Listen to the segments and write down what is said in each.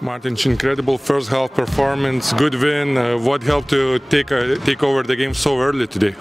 Martin, incredible first half performance, good win. Uh, what helped to take uh, take over the game so early today?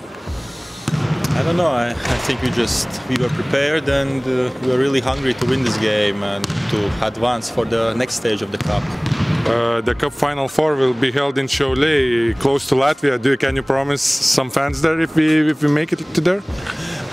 I don't know. I, I think we just we were prepared and uh, we were really hungry to win this game and to advance for the next stage of the cup. Uh, the cup final four will be held in Šiauliai, close to Latvia. Do can you promise some fans there if we if we make it to there?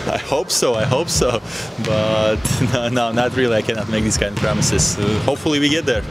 I hope so. I hope so. But no, no not really. I cannot make these kind of promises. Uh, hopefully, we get there.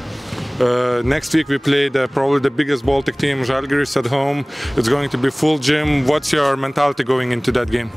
Uh, next week we play the, probably the biggest Baltic team, Žalgiris at home. It's going to be full gym. What's your mentality going into that game?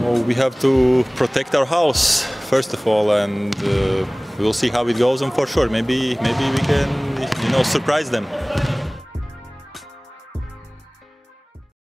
Well, we have to protect our house first of all, and uh, we'll see how it goes. And for sure, maybe maybe we can you know surprise them.